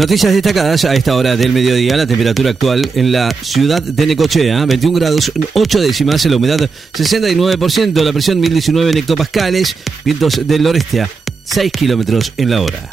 Noticias destacadas a esta hora del mediodía. La temperatura actual en la ciudad de Necochea, 21 grados 8 décimas, la humedad 69%, la presión 1019 en hectopascales, vientos del noreste a 6 kilómetros en la hora.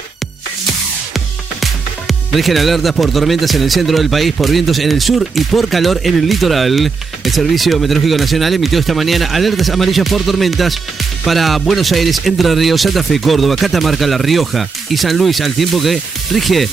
Rigen alertas por tormentas en el centro del país, por vientos en el sur y por calor en el litoral. El Servicio Meteorológico Nacional emitió esta mañana alertas amarillas por tormentas para Buenos Aires, Entre Ríos, Santa Fe, Córdoba, Catamarca, La Rioja y San Luis, al tiempo que rige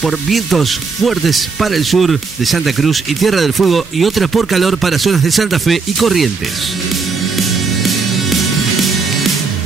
por vientos fuertes para el sur de Santa Cruz y Tierra del Fuego y otra por calor para zonas de Santa Fe y Corrientes.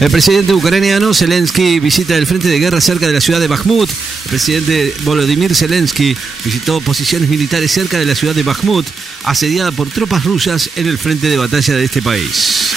El presidente ucraniano Zelensky visita el frente de guerra cerca de la ciudad de Bakhmut. El presidente Volodymyr Zelensky visitó posiciones militares cerca de la ciudad de Bakhmut, asediada por tropas rusas en el frente de batalla de este país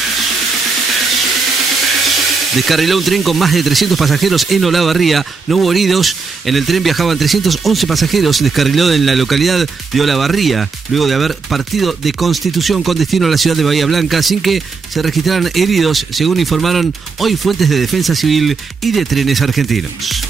descarriló un tren con más de 300 pasajeros en Olavarría. No hubo heridos. En el tren viajaban 311 pasajeros. Descarriló en la localidad de Olavarría, luego de haber partido de Constitución con destino a la ciudad de Bahía Blanca, sin que se registraran heridos, según informaron hoy fuentes de defensa civil y de trenes argentinos.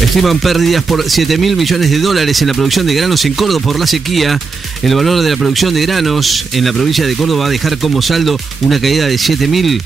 Estiman pérdidas por 7 mil millones de dólares en la producción de granos en Córdoba por la sequía. El valor de la producción de granos en la provincia de Córdoba va a dejar como saldo una caída de 7 mil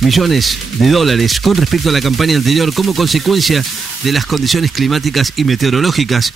millones de dólares con respecto a la campaña anterior como consecuencia de las condiciones climáticas y meteorológicas,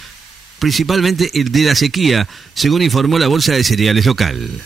principalmente el de la sequía, según informó la Bolsa de Cereales local.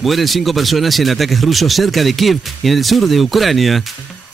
Mueren cinco personas en ataques rusos cerca de Kiev y en el sur de Ucrania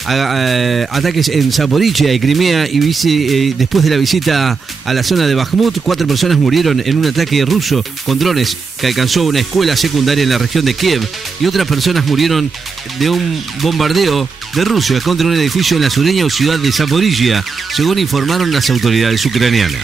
ataques en Zaporizhia y Crimea y eh, después de la visita a la zona de Bakhmut, cuatro personas murieron en un ataque ruso con drones que alcanzó una escuela secundaria en la región de Kiev y otras personas murieron de un bombardeo de Rusia contra un edificio en la sureña ciudad de Zaporizhia, según informaron las autoridades ucranianas.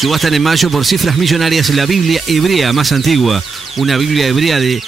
Subastan en mayo por cifras millonarias la Biblia hebrea más antigua, una Biblia hebrea de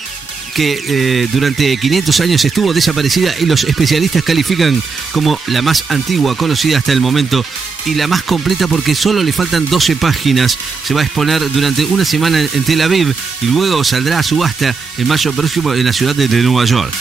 que eh, durante 500 años estuvo desaparecida y los especialistas califican como la más antigua conocida hasta el momento y la más completa porque solo le faltan 12 páginas. Se va a exponer durante una semana en Tel Aviv y luego saldrá a subasta en mayo próximo en la ciudad de Nueva York.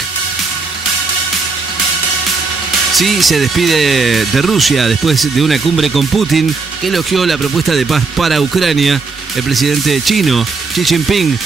Sí, se despide de Rusia después de una cumbre con Putin que elogió la propuesta de paz para Ucrania. El presidente chino, Xi Jinping,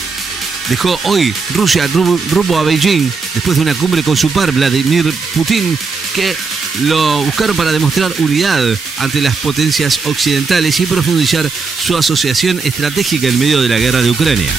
dejó hoy Rusia rumbo a Beijing después de una cumbre con su par Vladimir Putin que lo buscaron para demostrar unidad ante las potencias occidentales y profundizar su asociación estratégica en medio de la guerra de Ucrania.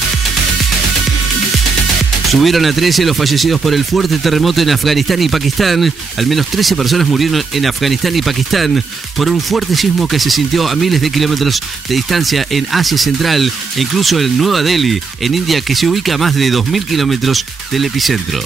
Subieron a 13 los fallecidos por el fuerte terremoto en Afganistán y Pakistán. Al menos 13 personas murieron en Afganistán y Pakistán por un fuerte sismo que se sintió a miles de kilómetros de distancia en Asia Central e incluso en Nueva Delhi, en India, que se ubica a más de 2.000 kilómetros del epicentro.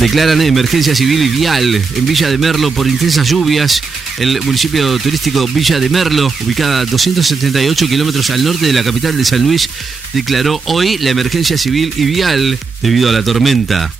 Declaran emergencia civil y vial en Villa de Merlo por intensas lluvias. El municipio turístico Villa de Merlo, ubicada a 278 kilómetros al norte de la capital de San Luis, declaró hoy la emergencia civil y vial debido a la tormenta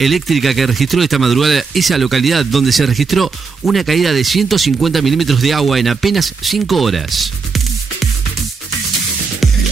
eléctrica que registró esta madrugada esa localidad donde se registró una caída de 150 milímetros de agua en apenas 5 horas.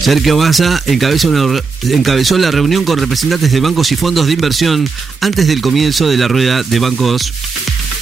Sergio Massa encabezó, la reunión con representantes de bancos y fondos de inversión antes del comienzo de la rueda de bancos.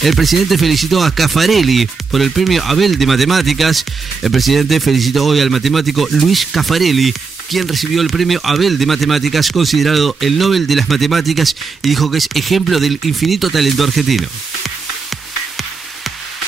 El presidente felicitó a Cafarelli por el premio Abel de Matemáticas. El presidente felicitó hoy al matemático Luis Cafarelli, quien recibió el premio Abel de Matemáticas, considerado el Nobel de las Matemáticas, y dijo que es ejemplo del infinito talento argentino.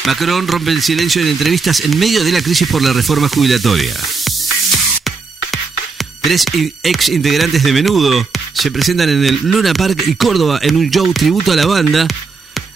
Macron rompe el silencio en entrevistas en medio de la crisis por la reforma jubilatoria. Tres ex integrantes de Menudo se presentan en el Luna Park y Córdoba en un show tributo a la banda.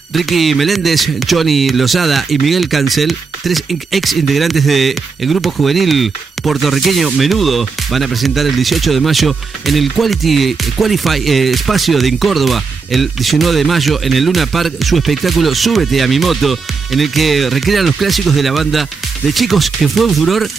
Ricky Meléndez, Johnny Lozada y Miguel Cancel, tres ex integrantes del grupo juvenil puertorriqueño Menudo, van a presentar el 18 de mayo en el Quality Qualify eh, Espacio de Córdoba, el 19 de mayo en el Luna Park, su espectáculo Súbete a mi moto, en el que recrean los clásicos de la banda de chicos que fue un furor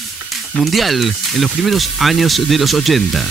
mundial en los primeros años de los 80.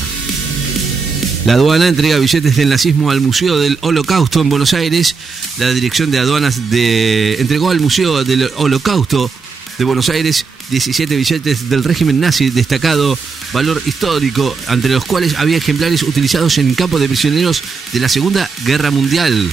La aduana entrega billetes del nazismo al Museo del Holocausto en Buenos Aires. La Dirección de Aduanas de, entregó al Museo del Holocausto de Buenos Aires 17 billetes del régimen nazi destacado valor histórico, entre los cuales había ejemplares utilizados en campos de prisioneros de la Segunda Guerra Mundial.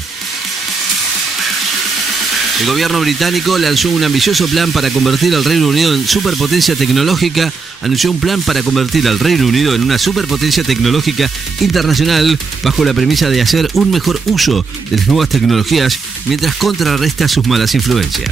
El gobierno británico lanzó un ambicioso plan para convertir al Reino Unido en superpotencia tecnológica. Anunció un plan para convertir al Reino Unido en una superpotencia tecnológica internacional bajo la premisa de hacer un mejor uso de las nuevas tecnologías mientras contrarresta sus malas influencias.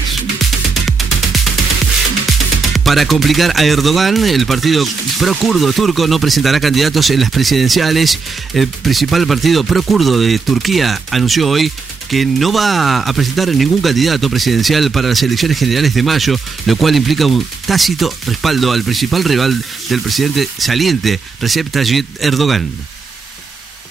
Para complicar a Erdogan, el partido pro-kurdo turco no presentará candidatos en las presidenciales. El principal partido pro-kurdo de Turquía anunció hoy que no va a presentar ningún candidato presidencial para las elecciones generales de mayo, lo cual implica un tácito respaldo al principal rival del presidente saliente, Recep Tayyip Erdogan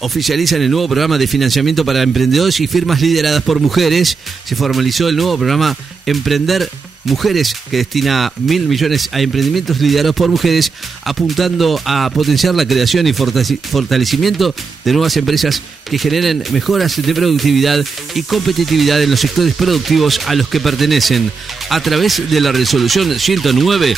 oficializan el nuevo programa de financiamiento para emprendedores y firmas lideradas por mujeres. Se formalizó el nuevo programa Emprender Mujeres, que destina mil millones a emprendimientos liderados por mujeres, apuntando a potenciar la creación y fortalecimiento de nuevas empresas que generen mejoras de productividad y competitividad en los sectores productivos a los que pertenecen, a través de la resolución 109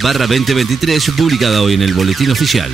2023, publicada hoy en el Boletín Oficial.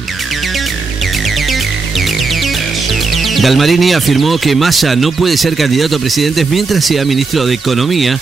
Galmarini afirmó que Massa no puede ser candidato a presidente mientras sea ministro de Economía.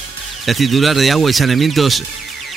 La titular de Agua y Saneamientos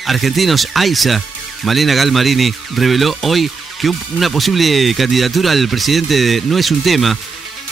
Argentinos, AISA, Malena Galmarini, reveló hoy que una posible candidatura al presidente no es un tema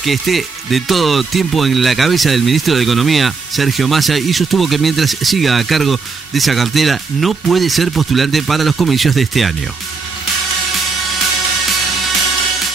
que esté de todo tiempo en la cabeza del ministro de Economía, Sergio Massa, y sostuvo que mientras siga a cargo de esa cartera no puede ser postulante para los comicios de este año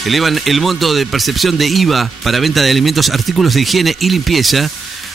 elevan el monto de percepción de IVA para venta de alimentos, artículos de higiene y limpieza.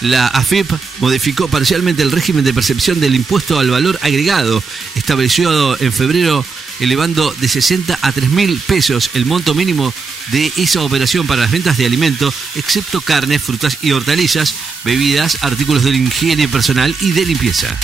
La AFIP modificó parcialmente el régimen de percepción del impuesto al valor agregado, establecido en febrero, elevando de 60 a 3 mil pesos el monto mínimo de esa operación para las ventas de alimentos, excepto carne, frutas y hortalizas, bebidas, artículos de higiene personal y de limpieza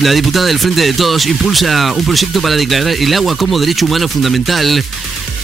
la diputada del Frente de Todos impulsa un proyecto para declarar el agua como derecho humano fundamental.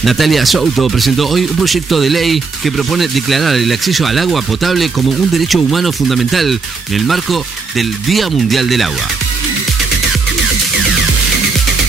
Natalia Souto presentó hoy un proyecto de ley que propone declarar el acceso al agua potable como un derecho humano fundamental en el marco del Día Mundial del Agua.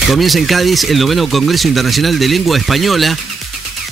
Comienza en Cádiz el noveno Congreso Internacional de Lengua Española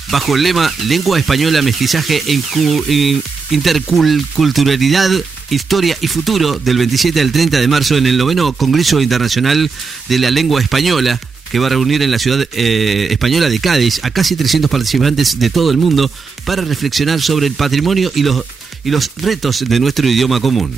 bajo el lema Lengua Española, Mestizaje e Interculturalidad Historia y Futuro del 27 al 30 de marzo en el noveno Congreso Internacional de la Lengua Española que va a reunir en la ciudad eh, española de Cádiz a casi 300 participantes de todo el mundo para reflexionar sobre el patrimonio y los, y los retos de nuestro idioma común.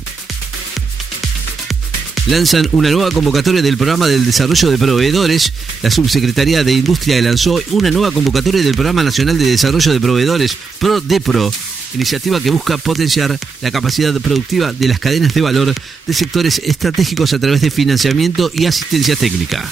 Lanzan una nueva convocatoria del programa del desarrollo de proveedores. La Subsecretaría de Industria lanzó una nueva convocatoria del Programa Nacional de Desarrollo de Proveedores, PRODEPRO, iniciativa que busca potenciar la capacidad productiva de las cadenas de valor de sectores estratégicos a través de financiamiento y asistencia técnica.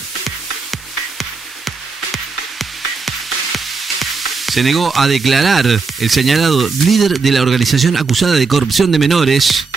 Se negó a declarar el señalado líder de la organización acusada de corrupción de menores.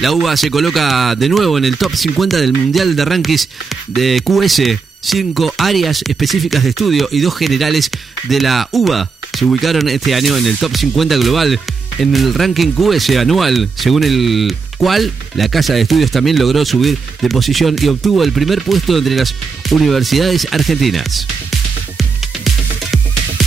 La UBA se coloca de nuevo en el top 50 del Mundial de Rankings de QS. Cinco áreas específicas de estudio y dos generales de la UBA se ubicaron este año en el top 50 global en el ranking QS anual, según el cual la Casa de Estudios también logró subir de posición y obtuvo el primer puesto entre las universidades argentinas.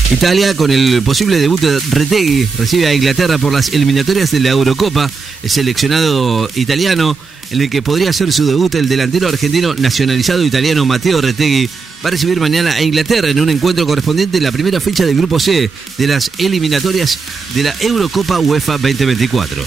Italia, con el posible debut de Retegui, recibe a Inglaterra por las eliminatorias de la Eurocopa. El seleccionado italiano, en el que podría ser su debut el delantero argentino nacionalizado italiano Matteo Retegui, va a recibir mañana a Inglaterra en un encuentro correspondiente a la primera fecha del Grupo C de las eliminatorias de la Eurocopa UEFA 2024.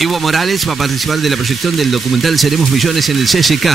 Evo Morales va a participar de la proyección del documental Seremos Millones en el CSK.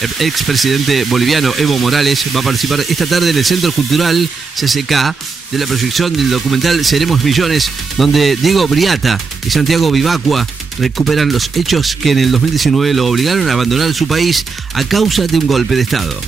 El expresidente boliviano Evo Morales va a participar esta tarde en el Centro Cultural CSK de la proyección del documental Seremos Millones, donde Diego Briata y Santiago Vivacua recuperan los hechos que en el 2019 lo obligaron a abandonar su país a causa de un golpe de Estado.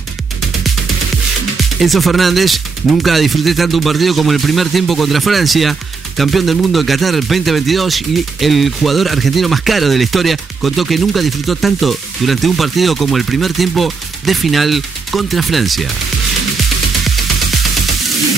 Enzo Fernández, nunca disfruté tanto un partido como el primer tiempo contra Francia, campeón del mundo en Qatar 2022 y el jugador argentino más caro de la historia, contó que nunca disfrutó tanto durante un partido como el primer tiempo de final contra Francia.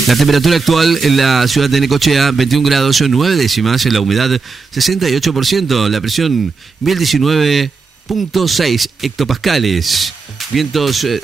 La temperatura actual en la ciudad de Necochea, 21 grados 9 décimas, en la humedad 68%, la presión 1019.6 hectopascales, vientos eh,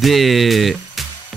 de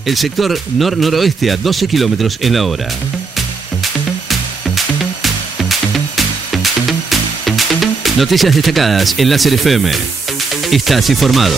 el sector nor-noroeste a 12 kilómetros en la hora. Noticias destacadas en Láser FM. Estás informado.